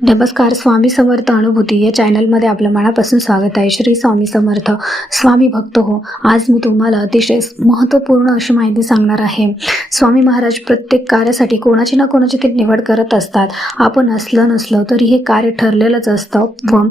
नमस्कार स्वामी समर्थ अनुभूती या चॅनलमध्ये आपलं मनापासून स्वागत आहे. श्री स्वामी समर्थ स्वामी भक्त हो. आज मी तुम्हाला अतिशय महत्त्वपूर्ण अशी माहिती सांगणार आहे. स्वामी महाराज प्रत्येक कार्यासाठी कोणाची ना कोणाची ते निवड करत असतात. आपण असलं नसलं तरी हे कार्य ठरलेलंच असतं व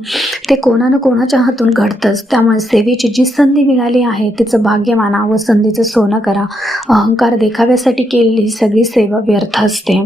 ते कोणा ना कोणाच्या हातून घडतंच. त्यामुळे सेवेची जी संधी मिळाली आहे तिचं भाग्य माना व संधीचं सोनं करा. अहंकार देखाव्यासाठी केलेली ही सगळी सेवा व्यर्थ असते.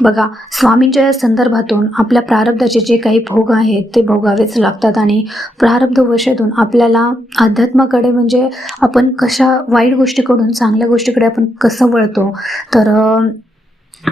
बघा स्वामींच्या या संदर्भातून आपल्या प्रारब्धाचे जे काही भोग आहेत ते भोगावेच लागतात आणि प्रारब्ध वशेतून आपल्याला अध्यात्माकडे म्हणजे आपण कशा वाईट गोष्टीकडून चांगल्या गोष्टीकडे आपण कसं वळतो? तर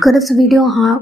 खरंच व्हिडिओ हा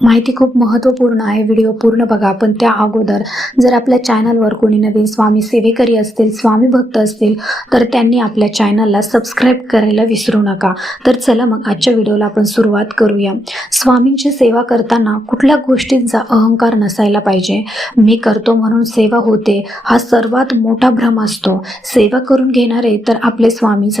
माहिती खूप महत्त्वपूर्ण आहे. व्हिडिओ पूर्ण बघा. पण त्या अगोदर जर आपल्या चॅनलवर कोणी नवीन स्वामी सेवेकरी असतील स्वामी भक्त असतील तर त्यांनी आपल्या चॅनलला सबस्क्राईब करायला विसरू नका. तर चला मग आजच्या व्हिडिओला आपण सुरुवात करूया. स्वामींची सेवा करताना कुठल्या गोष्टींचा अहंकार नसायला पाहिजे? मी करतो म्हणून सेवा होते. हा सर्वात मोठा भ्रम असतो. सेवा करून घेणारे तर आपले स्वामीच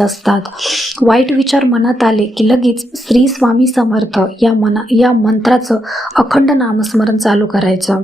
असतात. वाईट विचार मनात आले की लगेच श्री स्वामी समर्थ या मना या मंत्राचं अखंड नामस्मरण चालू करायचं.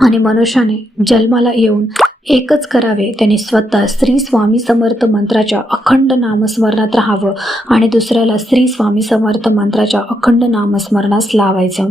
आणि मनुष्याने जन्माला येऊन एकच करावे त्याने स्वतः श्री स्वामी समर्थ मंत्राच्या अखंड नामस्मरणात राहावं आणि दुसऱ्याला श्री स्वामी समर्थ मंत्राच्या अखंड नामस्मरणास लावायचं.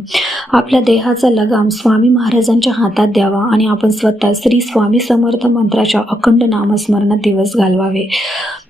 आपल्या देहाचा लगाम स्वामी महाराजांच्या हातात द्यावा आणि आपण स्वतः श्री स्वामी समर्थ मंत्राच्या अखंड नामस्मरणात दिवस घालवावे.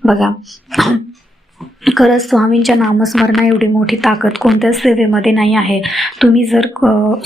बघा खरंच स्वामींच्या नामस्मरणा एवढी मोठी ताकद कोणत्याच सेवेमध्ये नाही आहे. तुम्ही जर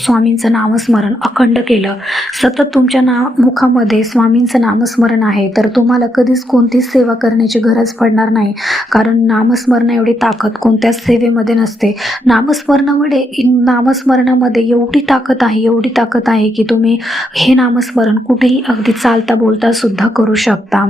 स्वामींचं नामस्मरण अखंड केलं सतत तुमच्या ना मुखामध्ये स्वामींचं नामस्मरण आहे तर तुम्हाला कधीच कोणतीच सेवा करण्याची गरज पडणार नाही. कारण नामस्मरण एवढी ताकद कोणत्याच सेवेमध्ये नसते. नामस्मरणामध्ये नामस्मरणामध्ये एवढी ताकद आहे एवढी ताकद आहे की तुम्ही हे नामस्मरण कुठेही अगदी चालता बोलता सुद्धा करू शकता.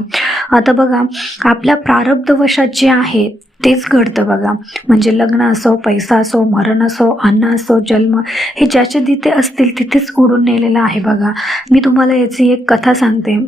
आता बघा आपल्या प्रारब्धवशात जे आहे तेच घडतं बघा. म्हणजे लग्न असो पैसा असो मरण असो अन्न असो जन्म हे ज्याचे तिथे असतील तिथेच उडून नेलेलं आहे बघा. मी तुम्हाला याची एक कथा सांगते.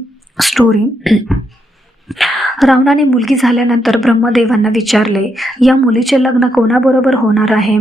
स्टोरी रावणाने मुलगी झाल्यानंतर ब्रह्मदेवांना विचारले या मुलीचे लग्न कोणाबरोबर होणार आहे?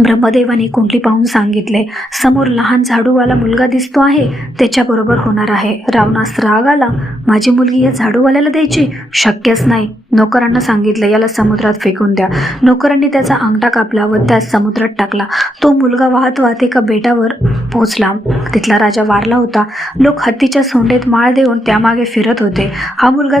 ब्रह्मदेवाने कुंडली पाहून सांगितले समोर लहान झाडूवाला मुलगा दिसतो आहे त्याच्याबरोबर होणार आहे. रावणास राग आला. माझी मुलगी या झाडूवाल्याला द्यायची? शक्यच नाही. नोकरांना सांगितलं याला समुद्रात फेकून द्या. नोकरांनी त्याचा अंगठा कापला व त्या समुद्रात टाकला. तो मुलगा वाहत वाहत एका बेटावर पोहोचला तिथला राजा वारला होता. लोक हत्तीच्या सोंडेत माळ देऊन त्यामागे फिरत होते. हा मुलगा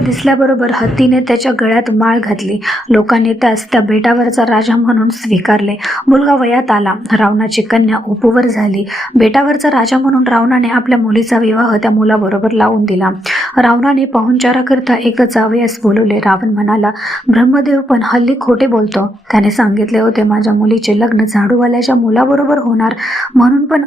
दिसल्याबरोबर हत्तीने त्याच्या गळ्यात माळ घातली. लोकांनी त्यास त्या बेटावरचा राजा म्हणून स्वीकारले. मुलगा वयात आला. रावणाची कन्या उपवर झाली. बेटावरचा राजा म्हणून रावणाने आपल्या मुलीचा विवाह त्या मुलाबरोबर लावून दिला. रावणाने पाहुणचाराकरता एकच जावयास बोलवले. रावण म्हणाला ब्रह्मदेव पण हल्ली खोटे बोलतो. त्याने सांगितले होते माझ्या मुलीचे लग्न झाडूवाल्याच्या मुलाबरोबर होणार म्हणून पण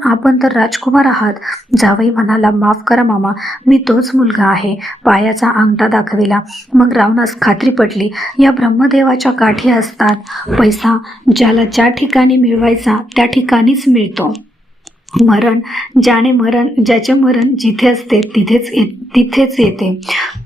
आपण तर राजकुमार आहात. जावई म्हणाला माफ करा मामा मी तोच मुलगा आहे पायाचा अंगठा दाखविला. मग रावणास खात्री पटली या ब्रह्मदेवाच्या काठी असतात. पैसा ज्याला ज्या ठिकाणी मिळवायचा त्या ठिकाणीच मिळतो. मरण ज्याने मरण ज्याचे मरण जिथे असते तिथेच ये तिथेच येते.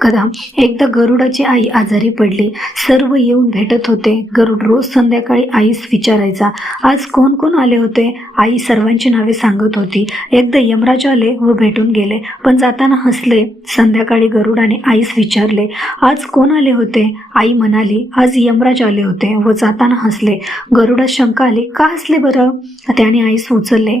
कदा एकदा गरुडाची आई आजारी पडली सर्व येऊन भेटत होते. गरुड रोज संध्याकाळी आईस विचारायचा आज कोण कोण आले होते? आई सर्वांची नावे सांगत होती. एकदा यमराज आले व भेटून गेले पण जाताना हसले. संध्याकाळी गरुडाने आईस विचारले आज कोण आले होते? आई म्हणाली आज यमराज आले होते. व जाताना हसले. गरुडा शंका आली का हसले बरं? त्याने आईस उचलले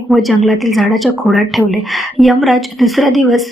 व जंगलातील झाडाच्या खोडात ठेवले. यमराज दुसरा दिवस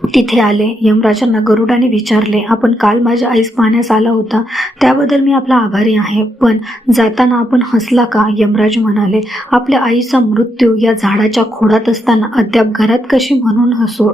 तिथे आले. यमराजांना गरुडाने विचारले आपण काल माझ्या आईस पाहण्यास आला होता. त्याबद्दल मी आपला आभारी आहे. पण जाताना आपण हसला का? यमराज म्हणाले आपल्या आईचा मृत्यू या झाडाच्या खोडात असताना अद्याप घरात कशी म्हणून हसो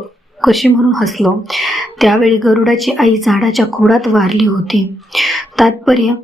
कशी म्हणून हसलो? त्यावेळी गरुडाची आई झाडाच्या खोडात वारली होती. तात्पर्य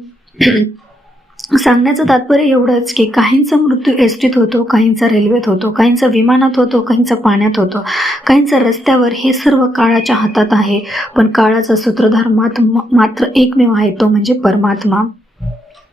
सांगण्याचं तात्पर्य एवढंच की काहींचा मृत्यू एस टीत होतो काहींचा रेल्वेत होतो काहींचा विमानात होतो काहींचा पाण्यात होतो. काहींचा रस्त्यावर हे सर्व काळाच्या हातात आहे. पण काळाचा सूत्रधार मात मात्र एकमेव आहे तो म्हणजे परमात्मा.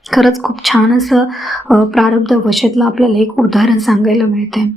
खरंच खूप छान असं प्रारब्ध वशेतलं आपल्याला एक उदाहरण सांगायला मिळते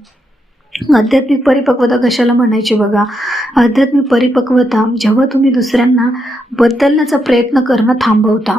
आध्यात्मिक परिपक्वता कशाला म्हणायची बघा? आध्यात्मिक परिपक्वता जेव्हा तुम्ही दुसऱ्यांना बदलण्याचा प्रयत्न करणं थांबवता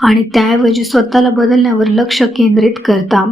आणि त्याऐवजी स्वतःला बदलण्यावर लक्ष केंद्रित करता.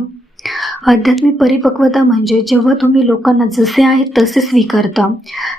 आध्यात्मिक परिपक्वता म्हणजे जेव्हा तुम्ही लोकांना जसे आहेत तसे स्वीकारता.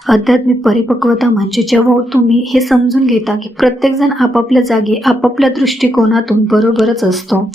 आध्यात्मिक परिपक्वता म्हणजे जेव्हा तुम्ही हे समजून घेता की प्रत्येकजण आपापल्या जागी आपापल्या दृष्टिकोनातून बरोबरच असतो.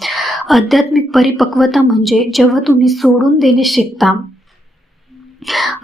आध्यात्मिक परिपक्वता म्हणजे जेव्हा तुम्ही सोडून देणे शिकता.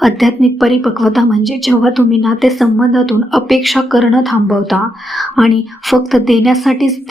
आध्यात्मिक परिपक्वता म्हणजे जेव्हा तुम्ही नातेसंबंधातून अपेक्षा करणं थांबवता आणि फक्त देण्यासाठीच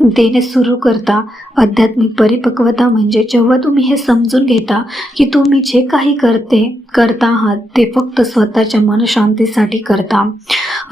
देणे सुरू करता. आध्यात्मिक परिपक्वता म्हणजे जेव्हा तुम्ही हे समजून घेता की तुम्ही जे काही करते करता आहात ते फक्त स्वतःच्या मनशांतीसाठी करता.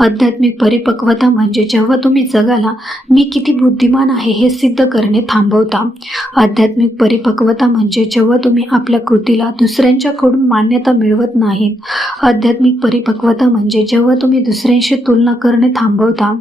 आध्यात्मिक परिपक्वता म्हणजे जेव्हा तुम्ही जगाला मी किती बुद्धिमान आहे हे सिद्ध करणे थांबवता. आध्यात्मिक परिपक्वता म्हणजे जेव्हा तुम्ही आपल्या कृतीला दुसऱ्यांच्याकडून मान्यता मिळवत नाहीत आध्यात्मिक परिपक्वता म्हणजे जेव्हा तुम्ही दुसऱ्यांशी तुलना करणे थांबवता.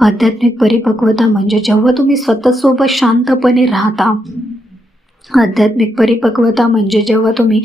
आध्यात्मिक परिपक्वता म्हणजे जेव्हा तुम्ही स्वतःसोबत शांतपणे राहता. आध्यात्मिक परिपक्वता म्हणजे जेव्हा तुम्ही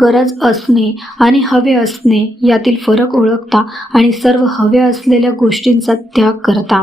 गरज असणे आणि हवे असणे यातील फरक ओळखता आणि सर्व हव्या असलेल्या गोष्टींचा त्याग करता.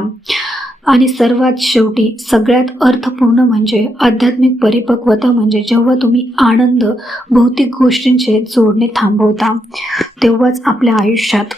आणि सर्वात शेवटी सगळ्यात अर्थपूर्ण म्हणजे आध्यात्मिक परिपक्वता म्हणजे जेव्हा तुम्ही आनंद भौतिक गोष्टींचे जोडणे थांबवता तेव्हाच आपल्या आयुष्यात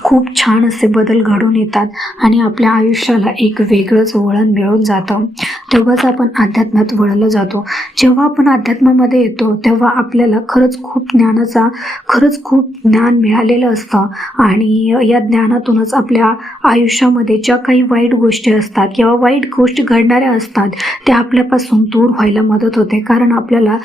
खूप छान असे बदल घडून येतात आणि आपल्या आयुष्याला एक वेगळंच वळण मिळून जातं. तेव्हाच आपण अध्यात्मात वळलं जातो. जेव्हा आपण अध्यात्मामध्ये येतो तेव्हा आपल्याला खरंच खूप ज्ञानाचा खरंच खूप ज्ञान मिळालेलं असतं. आणि या ज्ञानातूनच आपल्या आयुष्यामध्ये ज्या काही वाईट गोष्टी असतात किंवा वाईट गोष्टी घडणाऱ्या असतात त्या आपल्यापासून दूर व्हायला मदत होते. कारण आपल्याला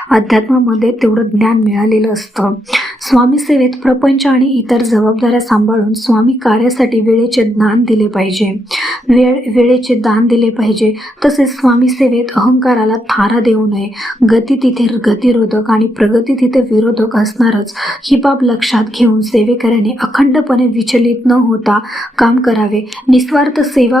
अध्यात्मामध्ये तेवढं ज्ञान मिळालेलं असतं. स्वामी सेवेत प्रपंच आणि इतर जबाबदाऱ्या सांभाळून स्वामी कार्यासाठी वेळेचे दान दिले पाहिजे. वेळ वेळेचे दान दिले पाहिजे. तसेच स्वामी सेवेत अहंकाराला थारा देऊ नये. गती तिथे गतिरोधक आणि प्रगती तिथे विरोधक असणारच. ही बाब लक्षात घेऊन सेवेकऱ्याने अखंडपणे विचलित न होता काम करावे. निस्वार्थ सेवा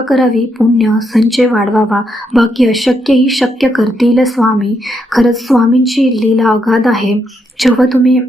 करावी. पुण्य संचय वाढवावा. बाकी अशक्यही शक्य करतील स्वामी. खरंच स्वामींची लीला अगाध आहे. जेव्हा तुम्ही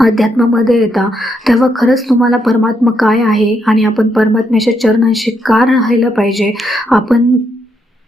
अध्यात्मामध्ये येता तेव्हा खरंच तुम्हाला परमात्मा काय आहे आणि आपण परमात्म्याच्या चरणांशी का राहायला पाहिजे? आपण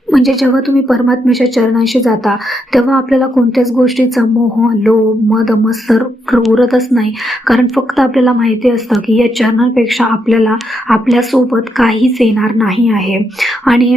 म्हणजे जेव्हा तुम्ही परमात्म्याच्या चरणांशी जाता तेव्हा आपल्याला कोणत्याच गोष्टीचा मोह लोभ मद मत्सर उरतच नाही. कारण फक्त आपल्याला माहिती असतं की या चरणांपेक्षा आपल्याला आपल्यासोबत काहीच येणार नाही आहे. आणि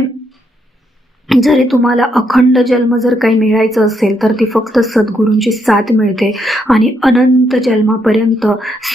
जरी तुम्हाला अखंड जन्म जर काही मिळायचं असेल तर ती फक्त सद्गुरूंची साथ मिळते आणि अनंत जन्मापर्यंत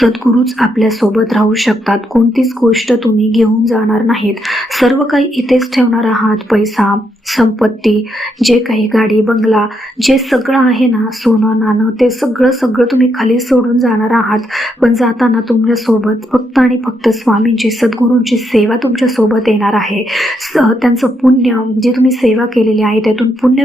सद्गुरूच आपल्यासोबत राहू शकतात. कोणतीच गोष्ट तुम्ही घेऊन जाणार नाहीत. सर्व काही इथेच ठेवणार आहात. पैसा संपत्ती जे काही गाडी बंगला जे सगळं आहे ना सोनं नाणं ते सगळं सगळं तुम्ही खाली सोडून जाणार आहात. पण जाताना तुमच्यासोबत फक्त आणि फक्त स्वामींची सद्गुरूंची सेवा तुमच्यासोबत येणार आहे. स त्यांचं पुण्य जे तुम्ही सेवा केलेली आहे त्यातून पुण्य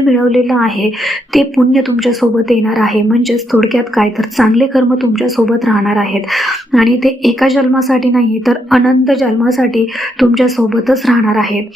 मिळवलेलं आहे ते पुण्य तुमच्यासोबत येणार आहे. म्हणजेच थोडक्यात काय तर चांगले कर्म तुमच्यासोबत राहणार आहेत. आणि ते एका जन्मासाठी नाही तर अनंत जन्मासाठी तुमच्यासोबतच राहणार आहेत.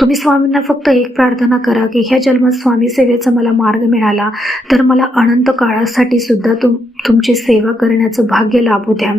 तुम्ही स्वामींना फक्त एक प्रार्थना करा की ह्या जन्मात स्वामी सेवेचा मला मार्ग मिळाला तर मला अनंत काळासाठी सुद्धा तुम तुमची सेवा करण्याचं भाग्य लाभू द्या.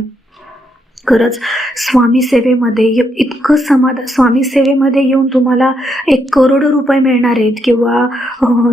खरंच स्वामी सेवेमध्ये ये- इतकं समाधान स्वामी सेवेमध्ये येऊन तुम्हाला एक करोड रुपये मिळणार आहेत किंवा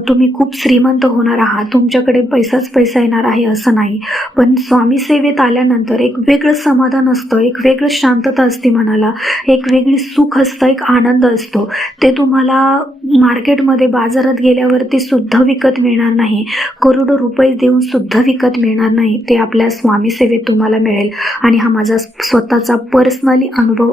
तुम्ही खूप श्रीमंत होणार आहात तुमच्याकडे पैसाच पैसा येणार आहे असं नाही. पण स्वामी सेवेत आल्यानंतर एक वेगळं समाधान असतं एक वेगळं शांतता असते मनाला एक वेगळी सुख असतं एक आनंद असतो. ते तुम्हाला मार्केटमध्ये बाजारात गेल्यावरती सुद्धा विकत मिळणार नाही. करोडो रुपये देऊन सुद्धा विकत मिळणार नाही. ते आपल्या स्वामी सेवेत तुम्हाला मिळेल. आणि हा माझा स्वतःचा पर्सनली अनुभव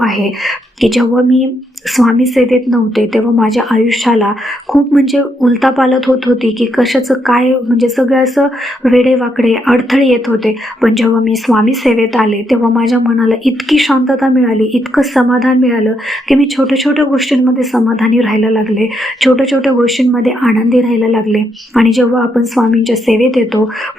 आहे की जेव्हा मी स्वामी सेवेत नव्हते तेव्हा माझ्या आयुष्याला खूप म्हणजे उलतापालत होत होती की कशाचं काय म्हणजे सगळं असं वेडेवाकडे अडथळे येत होते. पण जेव्हा मी स्वामी सेवेत आले तेव्हा माझ्या मनाला इतकी शांतता मिळाली इतकं समाधान मिळालं की मी छोट्या छोट्या गोष्टींमध्ये समाधानी राहायला लागले छोट्या छोट्या गोष्टींमध्ये आनंदी राहायला लागले. आणि जेव्हा आपण स्वामींच्या सेवेत येतो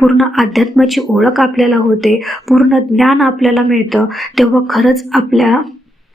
पूर्ण अध्यात्माची ओळख आपल्याला होते पूर्ण ज्ञान आपल्याला मिळतं तेव्हा खरंच आपल्या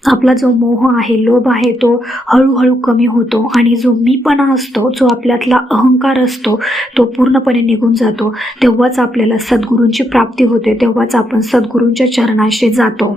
आपला जो मोह आहे लोभ आहे तो हळूहळू कमी होतो आणि जो मीपणा असतो जो आपल्यातला अहंकार असतो तो पूर्णपणे निघून जातो. तेव्हाच आपल्याला सद्गुरूंची प्राप्ती होते तेव्हाच आपण सद्गुरूंच्या चरणाशी जातो.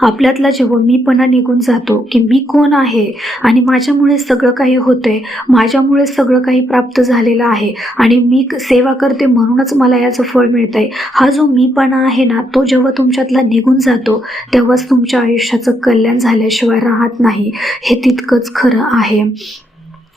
आपल्यातला जेव्हा मीपणा निघून जातो की मी कोण आहे आणि माझ्यामुळे सगळं काही होतंय माझ्यामुळे सगळं काही प्राप्त झालेलं आहे आणि मी क- सेवा करते म्हणूनच मला याचं फळ मिळतंय हा जो मीपणा आहे ना तो जेव्हा तुमच्यातला निघून जातो तेव्हाच तुमच्या आयुष्याचं कल्याण झाल्याशिवाय राहत नाही. हे तितकंच खरं आहे.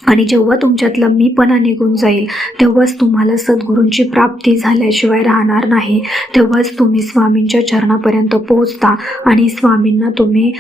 आणि जेव्हा तुमच्यातला मीपणा निघून जाईल तेव्हाच तुम्हाला सद्गुरूंची प्राप्ती झाल्याशिवाय राहणार नाही. तेव्हाच तुम्ही स्वामींच्या चरणापर्यंत पोहोचता आणि स्वामींना तुम्ही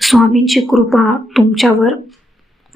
स्वामींची कृपा तुमच्यावर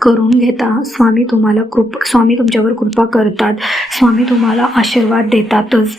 करून घेता. स्वामी तुम्हाला कृप स्वामी तुमच्यावर कृपा करतात. स्वामी तुम्हाला आशीर्वाद देतातच.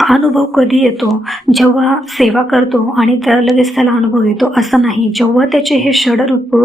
हा अनुभव कधी येतो जेव्हा सेवा करतो आणि त्या लगेच त्याला अनुभव येतो असं नाही. जेव्हा त्याचे हे षडरूप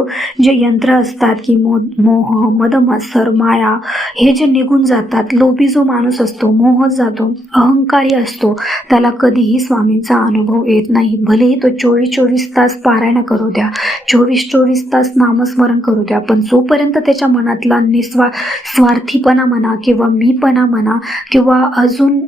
जे यंत्र असतात की मो मोह मदमत्सर माया हे जे निघून जातात लोभी जो माणूस असतो मोहत जातो अहंकारी असतो त्याला कधीही स्वामींचा अनुभव येत नाही. भलेही तो चोवीस चोवीस तास पारायण करू द्या चोवीस चोवीस तास नामस्मरण करू द्या पण जोपर्यंत त्याच्या मनातला निस्वा स्वार्थीपणा म्हणा किंवा मीपणा म्हणा किंवा अजून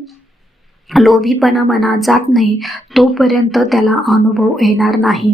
लोभीपणा म्हणा जात नाही तोपर्यंत त्याला अनुभव येणार नाही.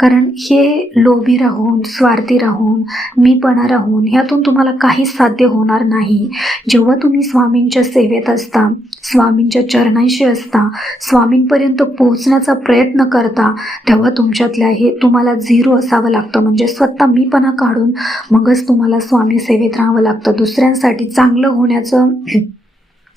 कारण हे लोभी राहून स्वार्थी राहून मीपणा राहून ह्यातून तुम्हाला काहीच साध्य होणार नाही. जेव्हा तुम्ही स्वामींच्या सेवेत असता स्वामींच्या चरणांशी असता स्वामींपर्यंत पोहोचण्याचा प्रयत्न करता तेव्हा तुमच्यातल्या हे तुम्हाला झिरो असावं लागतं. म्हणजे स्वतः मीपणा काढून मगच तुम्हाला स्वामी सेवेत राहावं लागतं. दुसऱ्यांसाठी चांगलं होण्याचं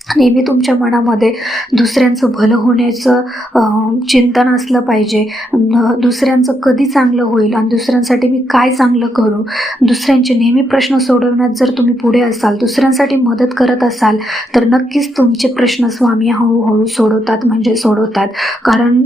नेहमी तुमच्या मनामध्ये दुसऱ्यांचं भलं होण्याचं चिंतन असलं पाहिजे. दुसऱ्यांचं कधी चांगलं होईल आणि दुसऱ्यांसाठी मी काय चांगलं करू? दुसऱ्यांचे नेहमी प्रश्न सोडवण्यात जर तुम्ही पुढे असाल दुसऱ्यांसाठी मदत करत असाल तर नक्कीच तुमचे प्रश्न स्वामी हळूहळू सोडवतात म्हणजे सोडवतात. कारण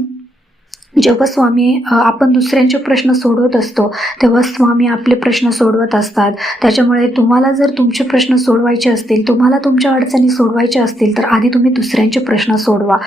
जेव्हा स्वामी आपण दुसऱ्यांचे प्रश्न सोडवत असतो तेव्हा स्वामी आपले प्रश्न सोडवत असतात. त्याच्यामुळे तुम्हाला जर तुमचे प्रश्न सोडवायचे असतील तुम्हाला तुमच्या अडचणी सोडवायच्या असतील तर आधी तुम्ही दुसऱ्यांचे प्रश्न सोडवा.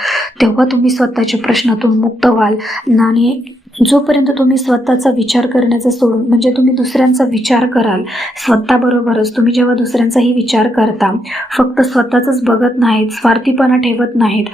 तेव्हा तुम्ही स्वतःच्या प्रश्नातून मुक्त व्हाल. आणि जोपर्यंत तुम्ही स्वतःचा विचार करण्याचा सोडून म्हणजे तुम्ही दुसऱ्यांचा विचार कराल स्वतःबरोबरच तुम्ही जेव्हा दुसऱ्यांचाही विचार करता फक्त स्वतःचंच बघत नाहीत स्वार्थीपणा ठेवत नाहीत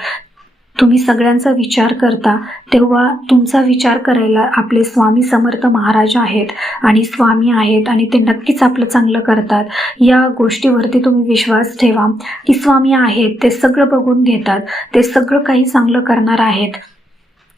तुम्ही सगळ्यांचा विचार करता तेव्हा तुमचा विचार करायला आपले स्वामी समर्थ महाराज आहेत आणि स्वामी आहेत आणि ते नक्कीच आपलं चांगलं करतात. या गोष्टीवरती तुम्ही विश्वास ठेवा की स्वामी आहेत ते सगळं बघून घेतात ते सगळं काही चांगलं करणार आहेत.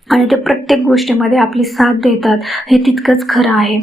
आणि ते प्रत्येक गोष्टीमध्ये आपली साथ देतात हे तितकंच खरं आहे.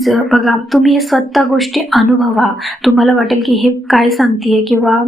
ज बघा तुम्ही हे स्वतः गोष्टी अनुभवा. तुम्हाला वाटेल की हे काय सांगते किंवा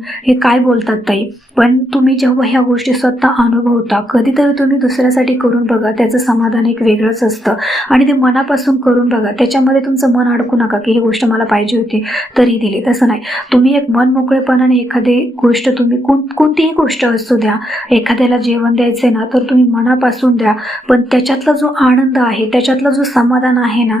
हे काय बोलतात ताई? पण तुम्ही जेव्हा ह्या गोष्टी स्वतः अनुभवता कधीतरी तुम्ही दुसऱ्यासाठी करून बघा त्याचं समाधान एक वेगळंच असतं. आणि ते मनापासून करून बघा. त्याच्यामध्ये तुमचं मन अडकू नका की ही गोष्ट मला पाहिजे होती तरी दिली. तसं नाही. तुम्ही एक मन मोकळेपणाने एखादी गोष्ट तुम्ही कोण कोणतीही गोष्ट असू द्या एखाद्याला जेवण द्यायचे ना तर तुम्ही मनापासून द्या. पण त्याच्यातला जो आनंद आहे त्याच्यातला जो समाधान आहे ना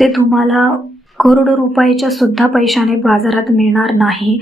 ते तुम्हाला करोडो रुपयाच्या सुद्धा पैशाने बाजारात मिळणार नाही.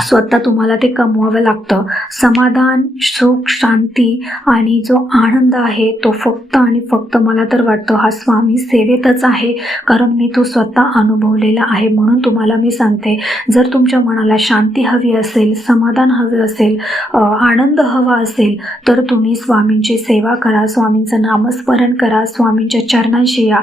स्वतः तुम्हाला ते कमवावं लागतं. समाधान सुख शांती आणि जो आनंद आहे तो फक्त आणि फक्त मला तर वाटतं हा स्वामी सेवेतच आहे. कारण मी तो स्वतः अनुभवलेला आहे म्हणून तुम्हाला मी सांगते. जर तुमच्या मनाला शांती हवी असेल समाधान हवे असेल आनंद हवा असेल तर तुम्ही स्वामींची सेवा करा स्वामींचं नामस्मरण करा स्वामींच्या चरणांशी या.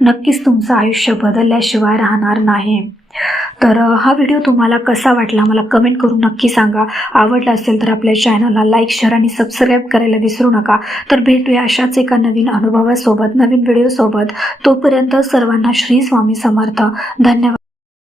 नक्कीच तुमचं आयुष्य बदलल्याशिवाय राहणार नाही. तर हा व्हिडिओ तुम्हाला कसा वाटला मला कमेंट करून नक्की सांगा. आवडला असेल तर आपल्या चॅनलला लाईक शेअर आणि सबस्क्राईब करायला विसरू नका. तर भेटूया अशाच एका नवीन अनुभवासोबत नवीन व्हिडिओसोबत. तोपर्यंत सर्वांना श्री स्वामी समर्थ. धन्यवाद.